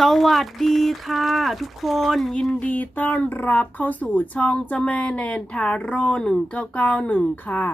สวัสดีค่ะ ทุกคนยินดีต้อนรับเข้าสู่ช่องเจ้าแม่แนนทาโร่1991ค่ะ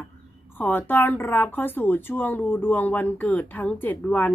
ขอต้อนรับเข้าสู่ช่วงดูดวงวันเกิดทั้ง7วัน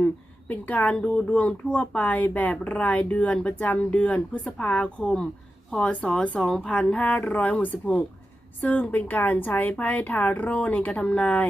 เป็นการดูดวงทั่วไปแบบรายเดือนประจำเดือนพฤษภาคม พศ 2566 ซึ่งเป็นการใช้ไพ่ทาโร่ในการทำนาย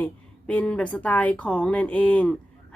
เป็นแบบสไตล์ของแนนเอง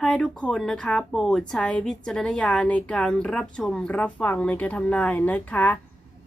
ให้ทุกคนนะคะโปรดใช้วิจารณญาณในการรับชมรับฟังในการทำนายนะคะ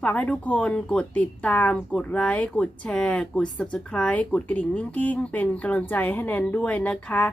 ฝากให้ทุกคนกดติดตาม กดไลค์กดแชร์ กด subscribe กดกระดิ่งกิ้งๆ เป็นกำลังใจให้แนนด้วยนะคะ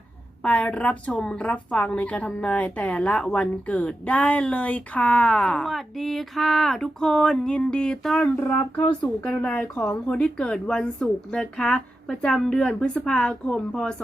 ไปรับชมรับฟังในการทำนายแต่ละวันเกิดได้เลยค่ะ สวัสดีค่ะ ทุกคนยินดีต้อนรับเข้าสู่การทำนายของคนที่เกิดวันศุกร์นะคะ ประจำเดือนพฤษภาคม พศ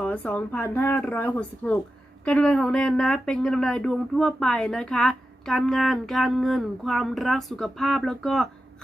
2566 การทำนายของแนนนะ เป็นการทำนายดวงทั่วไปนะคะ การงานการเงิน ความรักสุขภาพแล้วก็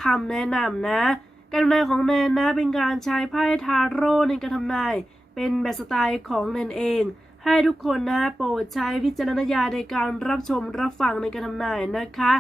คำแนะนำนะ การทำนายของแนนนะเป็นการใช้ไพ่ทาโร่ในการทำนาย เป็นแบบสไตล์ของแนนเอง ให้ทุกคนนะโปรดใช้วิจารณญาณในการรับชมรับฟังในการทำนายนะคะ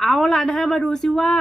เอาล่ะนะคะมาดูซิว่า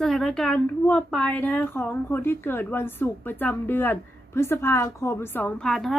สถานการณ์ทั่วไปนะคะของคนที่เกิดวันศุกร์ประจำเดือน พฤษภาคม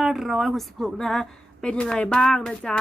2566 นะคะ เป็นยังไงบ้างนะจ๊ะ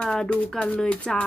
มาดูกันเลยจ้า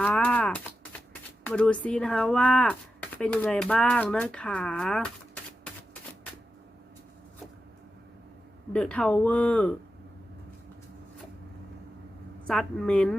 มาดูซินะคะว่าเป็นยังไงบ้างนะคะ The Tower Judgment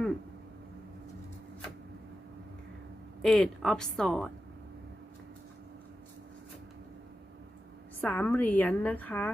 Eight of Swords สามเหรียญนนะคะ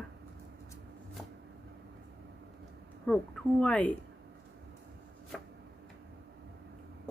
หกถ้วย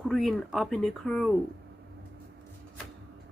Queen of Pentacles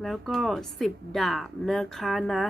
แล้วก็สิบดาบนะคะนะ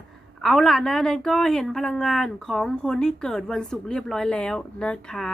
เอาล่ะนะนั่นก็เห็นพลังงานของคนที่เกิดวันศุกร์เรียบร้อยแล้วนะคะ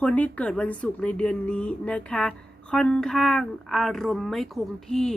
คนที่เกิดวันศุกร์ในเดือนนี้นะคะ ค่อนข้างอารมณ์ไม่คงที่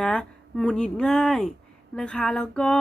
นะหงุดหงิดง่ายนะคะ แล้วก็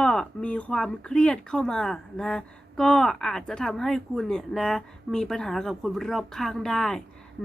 มีความเครียดเข้ามานะ ก็อาจจะทำให้คุณเนี่ยนะมีปัญหากับคนรอบข้างได้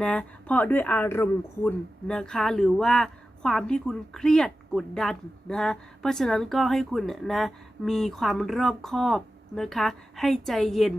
นะเพราะด้วยอารมณ์คุณนะคะหรือว่าความที่คุณเครียดกดดันนะคะเพราะฉะนั้นก็ให้คุณเนี่ยนะมีความรอบคอบนะคะให้ใจเย็น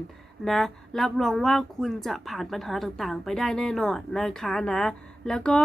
นะรับรองว่าคุณจะผ่านปัญหาต่างๆ ไปได้แน่นอนนะคะนะแล้วก็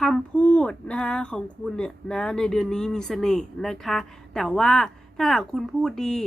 คำพูดนะคะของคุณเนี่ยนะในเดือนนี้มีเสน่ห์นะคะ แต่ว่าถ้าหากคุณพูดดี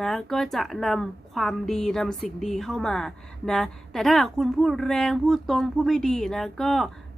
นะก็จะนำความดีนำสิ่งดีเข้ามานะแต่ถ้าหากคุณพูดแรงพูดตรงพูดไม่ดีนะก็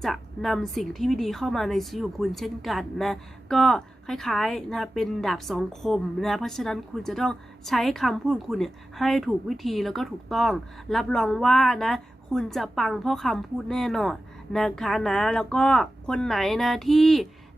จะนำสิ่งที่ไม่ดีเข้ามาในชีวิตของคุณเช่นกันนะก็คล้ายๆนะเป็นดาบสองคมนะเพราะฉะนั้นคุณจะต้องใช้คำพูดของคุณเนี่ยให้ถูกวิธีแล้วก็ถูกต้อง รับรองว่านะคุณจะปังเพราะคำพูดแน่นอนนะคะนะแล้วก็คนไหนนะที่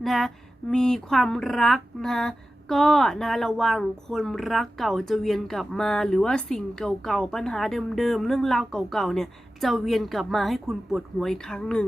นะมีความรักนะ ก็นะระวังคนรักเก่าจะเวียนกลับมา หรือว่าสิ่งเก่าๆปัญหาเดิมๆเรื่องราวเก่าๆเนี่ยจะเวียนกลับมาให้คุณปวดหัวอีกครั้งหนึ่ง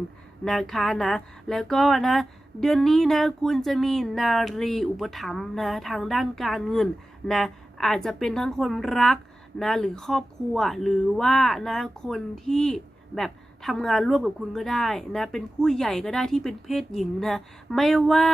นะคะนะ แล้วก็นะ เดือนนี้นะคุณจะมีนารีอุปถัมภ์นะทางด้านการเงินนะอาจจะเป็นทั้งคนรักนะหรือครอบครัวหรือว่านะคนที่แบบทำงานร่วมกับคุณก็ได้นะเป็นผู้ใหญ่ก็ได้ที่เป็นเพศหญิงนะไม่ว่า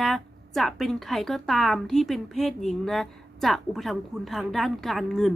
นะ จะเป็นใครก็ตามที่เป็นเพศหญิงนะ จะอุปถัมภ์คุณทางด้านการเงิน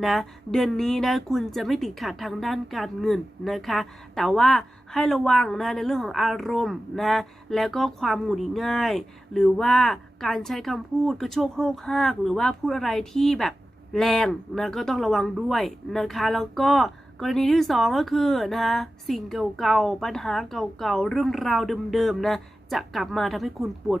นะ เดือนนี้นะคุณจะไม่ติดขัดทางด้านการเงินนะคะ แต่ว่าให้ระวังนะในเรื่องของอารมณ์นะ แล้วก็ความหงุดหงิดง่าย หรือว่าการใช้คำพูดกระโชกโฮกฮากหรือว่าพูดอะไรที่แบบแรงนะก็ต้องระวังด้วยนะคะ แล้วก็กรณีที่สองก็คือนะสิ่งเก่าๆ ปัญหาเก่าๆ เรื่องราวเดิมๆนะ จะกลับมาทำให้คุณปวด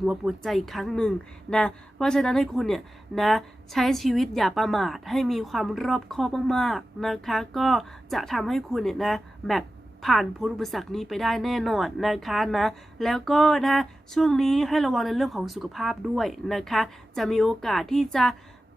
หัวปวดใจอีกครั้งหนึ่งนะ เพราะฉะนั้นให้คุณเนี่ยนะใช้ชีวิตอย่าประมาทให้มีความรอบคอบมากๆนะคะ ก็จะทำให้คุณเนี่ยนะแบบผ่านพ้นอุปสรรคนี้ไปได้แน่นอนนะคะนะ แล้วก็นะช่วงนี้ให้ระวังในเรื่องของสุขภาพด้วยนะคะ จะมีโอกาสที่จะ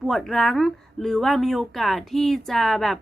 ปวดรั้งหรือว่ามีโอกาสที่จะแบบ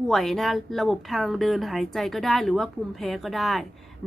ป่วยนะระบบทางเดินหายใจก็ได้ หรือว่าภูมิแพ้ก็ได้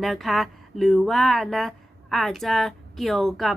นะคะ หรือว่านะอาจจะเกี่ยวกับ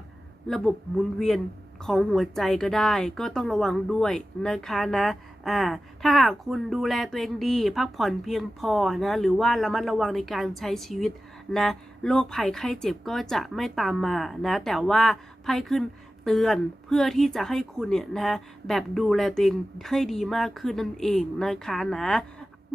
ระบบหมุนเวียนของหัวใจก็ได้ ก็ต้องระวังด้วยนะคะนะอ่าถ้าหากคุณดูแลตัวเองดี พักผ่อนเพียงพอนะหรือว่าระมัดระวังในการใช้ชีวิตนะโรคภัยไข้เจ็บก็จะไม่ตามมานะแต่ว่าไพ่ขึ้นเตือนเพื่อที่จะให้คุณเนี่ยนะแบบดูแลตัวเองให้ดีมากขึ้นนั่นเองนะคะนะ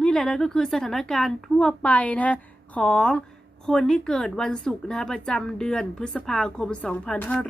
นี่แหละนะก็คือสถานการณ์ทั่วไปนะของ คนที่เกิดวันศุกร์นะคะประจำเดือนพฤษภาคม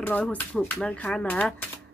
2566 นะคะนะ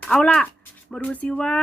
เอาล่ะ มาดูซิว่า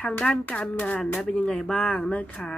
ทางด้านการงานนะเป็นยังไงบ้างนะคะ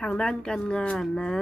ทางด้านการงานนะ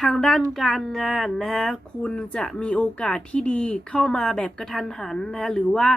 ทางด้านการงานนะคะคุณจะมีโอกาสที่ดีเข้ามาแบบกระทันหันนะหรือว่า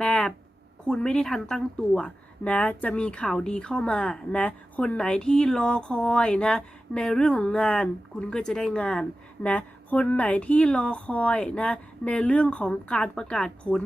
แบบคุณไม่ได้ทันตั้งตัว นะจะมีข่าวดีเข้ามานะคนไหนที่รอคอยนะในเรื่องของงานคุณก็จะได้งานนะคนไหนที่รอคอยนะในเรื่องของการประกาศผล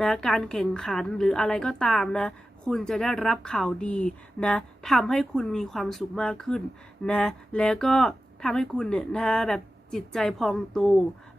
นะการแข่งขันหรืออะไรก็ตามนะคุณจะได้รับข่าวดีนะทำให้คุณมีความสุขมากขึ้นนะแล้วก็ทำให้คุณเนี่ยนะแบบจิตใจพองโต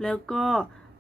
แล้วก็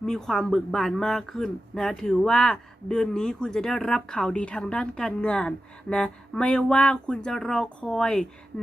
มีความเบิกบานมากขึ้นนะถือว่าเดือนนี้คุณจะได้รับข่าวดีทางด้านการงานนะไม่ว่าคุณจะรอคอย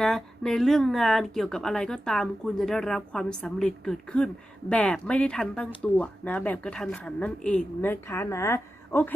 นะในเรื่องงานเกี่ยวกับอะไรก็ตาม คุณจะได้รับความสำเร็จเกิดขึ้น แบบไม่ได้ทันตั้งตัวนะแบบกระทันหันนั่นเองนะคะนะโอเค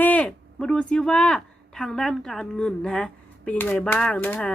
มาดูซิว่าทางด้านการเงินนะเป็นยังไงบ้างนะคะ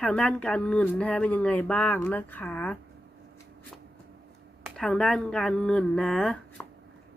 ทางด้านการเงินนะคะเป็นยังไงบ้างนะคะ ทางด้านการเงินนะ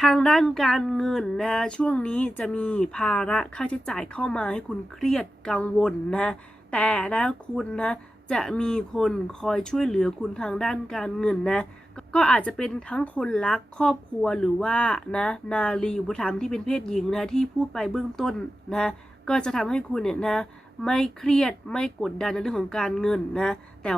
ทางด้านการเงินนะ ช่วงนี้จะมีภาระค่าใช้จ่ายเข้ามาให้คุณเครียดกังวลนะ แต่นะคุณนะจะมีคนคอยช่วยเหลือคุณทางด้านการเงินนะกก็อาจจะเป็นทั้งคนรักครอบครัวหรือว่านะนารีอุปถัมภ์ที่เป็นเพศหญิงนะที่พูดไปเบื้องต้นนะ ก็จะทำให้คุณเนี่ยนะ ไม่เครียดไม่กดดันในเรื่องของการเงินนะแต่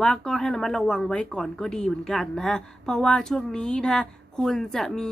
ว่าก็ให้ระมัดระวังไว้ก่อนก็ดีเหมือนกันนะฮะเพราะว่าช่วงนี้นะคุณจะมี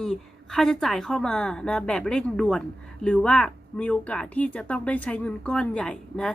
ค่าใช้จ่ายเข้ามานะแบบเร่งด่วน หรือว่ามีโอกาสที่จะต้องได้ใช้เงินก้อนใหญ่นะ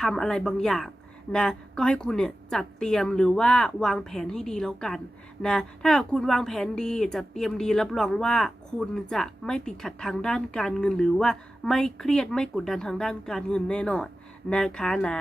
ทำอะไรบางอย่างนะก็ให้คุณเนี่ยจัดเตรียมหรือว่าวางแผนให้ดีแล้วกันนะถ้าคุณวางแผนดีจัดเตรียมดีรับรองว่าคุณจะไม่ติดขัดทางด้านการเงิน หรือว่าไม่เครียดไม่กดดันทางด้านการเงินแน่นอน นะคะนะ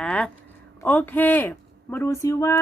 โอเค มาดูซิว่า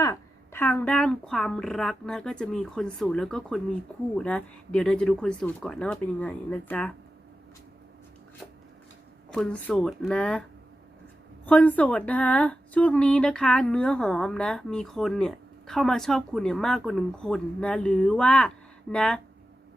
ทางด้านความรักนะก็จะมีคนโสดแล้วก็คนมีคู่นะ เดี๋ยวเราจะดูคนโสดก่อนนะว่าเป็นยังไงนะจ๊ะคนโสดนะ คนโสดนะคะช่วงนี้นะคะเนื้อหอมนะ มีคนเนี่ยเข้ามาชอบคุณเนี่ยมากกว่าหนึ่งคนนะ หรือว่านะ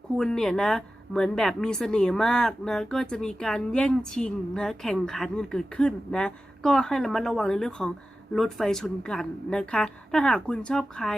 คุณเนี่ยนะ เหมือนแบบมีเสน่ห์มากนะก็จะมีการแย่งชิงนะแข่งขันกันเกิดขึ้นนะก็ให้ระมัดระวังในเรื่องของรถไฟชนกันนะคะ ถ้าหากคุณชอบใคร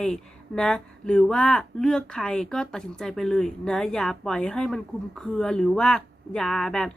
นะ หรือว่าเลือกใครก็ตัดสินใจไปเลยนะ อย่าปล่อยให้มันคุมเครือ หรือว่าอย่าแบบ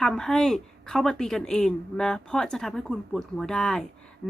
ทำให้เข้ามาตีกันเองนะ เพราะจะทำให้คุณปวดหัวได้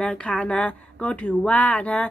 นะคะนะ ก็ถือว่านะ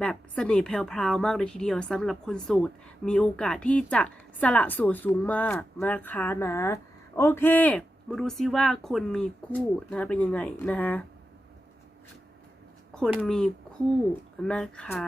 แบบเสน่ห์แพรวๆมากเลยทีเดียวสำหรับคนโสด มีโอกาสที่จะ สละโสดสูงมากนะคะนะ โอเค มาดูซิว่าคนมีคู่นะเป็นยังไงนะฮะคนมีคู่นะคะ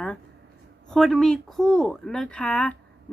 คนมีคู่นะคะ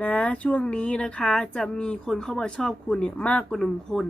นะช่วงนี้นะคะจะมีคนเข้ามาชอบคุณเนี่ยมากกว่าหนึ่งคน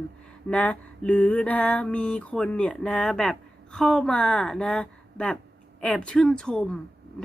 นะหรือนะคะมีคนเนี่ยนะแบบเข้ามานะแบบแอบชื่นชม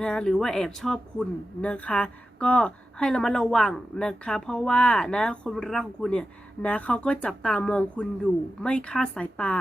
นะหรือว่าแอบชอบคุณนะคะ ก็ ให้ระมัดระวังนะคะ เพราะว่านะคนรักของคุณเนี่ยนะเขาก็จับตามองคุณอยู่ ไม่คาดสายตา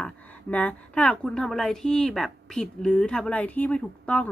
นะถ้าหากคุณทำอะไรที่แบบผิดหรือทำอะไรที่ไม่ถูกต้อง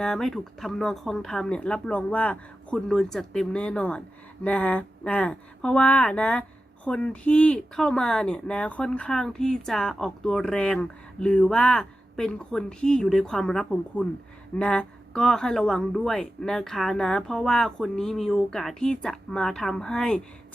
นะไม่ถูกทำนองคลองธรรมเนี่ยรับรองว่าคุณโดนจัดเต็มแน่นอนนะฮะอ่าเพราะว่านะคนที่เข้ามาเนี่ยนะค่อนข้างที่จะออกตัวแรง หรือว่าเป็นคนที่อยู่ในความลับของคุณนะ ก็ให้ระวังด้วยนะคะนะ เพราะว่าคนนี้มีโอกาสที่จะมาทำให้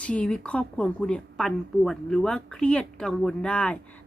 ชีวิตครอบครัวคุณเนี่ยปั่นป่วน หรือว่าเครียดกังวลได้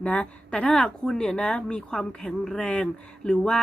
นะ แต่ถ้าหากคุณเนี่ยนะมีความแข็งแรง หรือว่า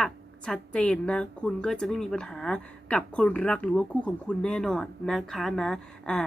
ชัดเจนนะ คุณก็จะไม่มีปัญหากับคนรักหรือว่าคู่ของคุณแน่นอนนะคะนะอ่า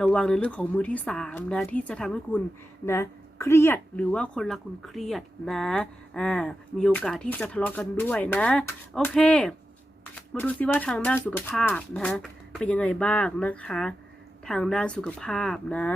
ระวังในเรื่องของมือที่สามนะที่จะทำให้คุณนะเครียดหรือว่าคนรักคุณเครียดนะอ่ามีโอกาสที่จะทะเลาะกันด้วยนะ โอเค มาดูซิว่าทางด้านสุขภาพนะฮะเป็นยังไงบ้างนะคะ ทางด้านสุขภาพนะ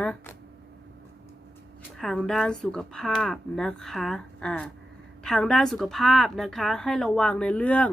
ทางด้านสุขภาพนะคะอ่าทางด้านสุขภาพนะคะให้ระวังในเรื่อง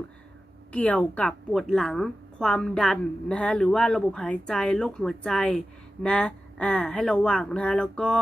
เกี่ยวกับปวดหลังความดันนะคะหรือว่าระบบหายใจโรคหัวใจนะอ่าให้ระวังนะคะแล้วก็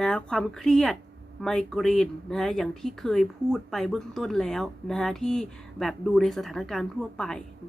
นะความเครียด ไมเกรนนะคะอย่างที่เคยพูดไปเบื้องต้นแล้วนะคะที่แบบดูในสถานการณ์ทั่วไป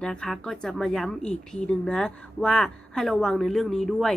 นะคะ ก็จะมาย้ำอีกทีหนึ่งนะว่าให้ระวังในเรื่องนี้ด้วย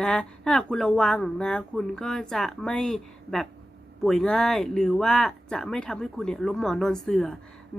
นะถ้าหากคุณระวังนะคุณก็จะไม่แบบป่วยง่าย หรือว่าจะไม่ทำให้คุณเนี่ยล้มหมอนนอนเสือ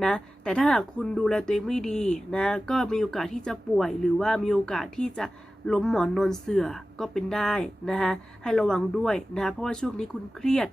นะแต่ถ้าหากคุณดูแลตัวเองไม่ดีนะก็มีโอกาสที่จะป่วย หรือว่ามีโอกาสที่จะล้มหมอนนอนเสือก็เป็นได้นะคะให้ระวังด้วยนะคะเพราะว่าช่วงนี้คุณเครียด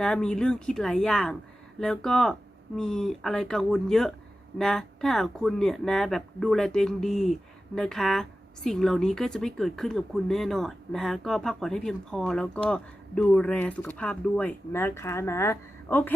นะมีเรื่องคิดหลายอย่าง แล้วก็มีอะไรกังวลเยอะนะถ้าหากคุณเนี่ยนะแบบดูแลตัวเองดีนะคะ สิ่งเหล่านี้ก็จะไม่เกิดขึ้นกับคุณแน่นอนนะคะก็พักผ่อนให้เพียงพอแล้วก็ดูแลสุขภาพด้วยนะคะนะโอเค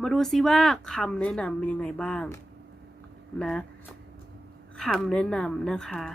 มาดูซิว่าคำแนะนำเป็นยังไงบ้างนะคำแนะนำนะคะ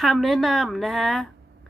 คำแนะนำนะคะ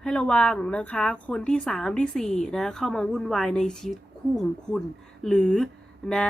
ให้ระวังนะคะ คนที่สามที่สี่นะ เข้ามาวุ่นวายในชีวิตคู่ของคุณ หรือนะ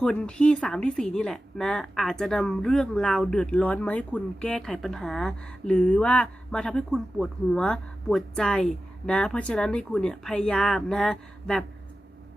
คนที่สามที่สี่นี่แหละนะ อาจจะนำเรื่องราวเดือดร้อนมาให้คุณแก้ไขปัญหา หรือว่ามาทำให้คุณปวดหัวปวดใจนะ เพราะฉะนั้นให้คุณเนี่ยพยายามนะแบบ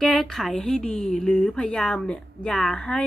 แก้ไขให้ดีหรือพยายามเนี่ยอย่าให้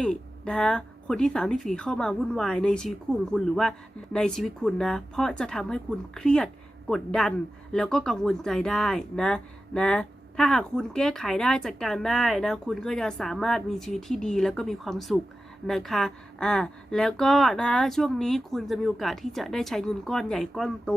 นะคะคนที่สามที่สี่เข้ามาวุ่นวายในชีวิตคู่ของคุณหรือว่าในชีวิตคุณนะ เพราะจะทำให้คุณเครียด กดดัน แล้วก็กังวลใจได้นะนะถ้าหากคุณแก้ไขได้จัดการได้นะคุณก็จะสามารถมีชีวิตที่ดีแล้วก็มีความสุขนะคะอ่าแล้วก็นะช่วงนี้คุณจะมีโอกาสที่จะได้ใช้เงินก้อนใหญ่ก้อนโต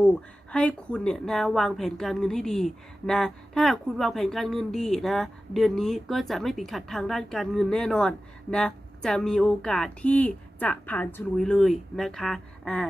ให้คุณเนี่ยนะวางแผนการเงินให้ดีนะถ้าหากคุณวางแผนการเงินดีนะเดือนนี้ก็จะไม่ติดขัดทางด้านการเงินแน่นอนนะจะมีโอกาสที่จะผ่านฉลุยเลยนะคะอ่า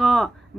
ก็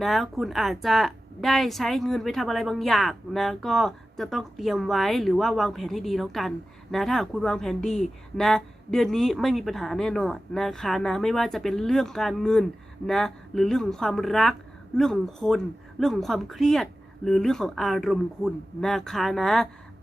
นะคุณอาจจะ ได้ใช้เงินไปทำอะไรบางอย่างนะก็จะต้องเตรียมไว้หรือว่าวางแผนให้ดีแล้วกันนะถ้าหากคุณวางแผนดีนะเดือนนี้ไม่มีปัญหาแน่นอนนะคะนะไม่ว่าจะเป็นเรื่องการเงินนะหรือเรื่องของความรัก เรื่องของคน เรื่องของความเครียด หรือเรื่องของอารมณ์คุณนะคะนะ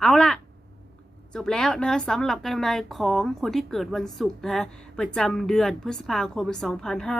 เอาละ จบแล้วนะคะสำหรับการทำนายของคนที่เกิดวันศุกร์นะฮะประจำเดือนพฤษภาคม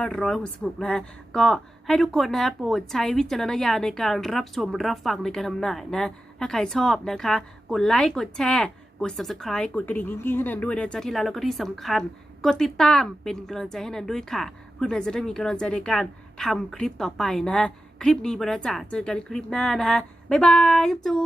2566 นะฮะก็ให้ทุกคนนะฮะโปรดใช้วิจารณญาณในการรับชมรับฟังในการทำนายนะถ้าใครชอบนะคะ กดไลค์กดแชร์ กด subscribe กดกระดิ่งกิ้งๆให้นันด้วยนะจ๊ะที่รักแล้วก็ที่สำคัญ กดติดตามเป็นกำลังใจให้นันด้วยค่ะ เพื่อนันจะได้มีกำลังใจในการทำคลิปต่อไปนะฮะคลิปนี้บรรจาเจอกันคลิปหน้านะฮะบ๊ายบายจุ๊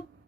บ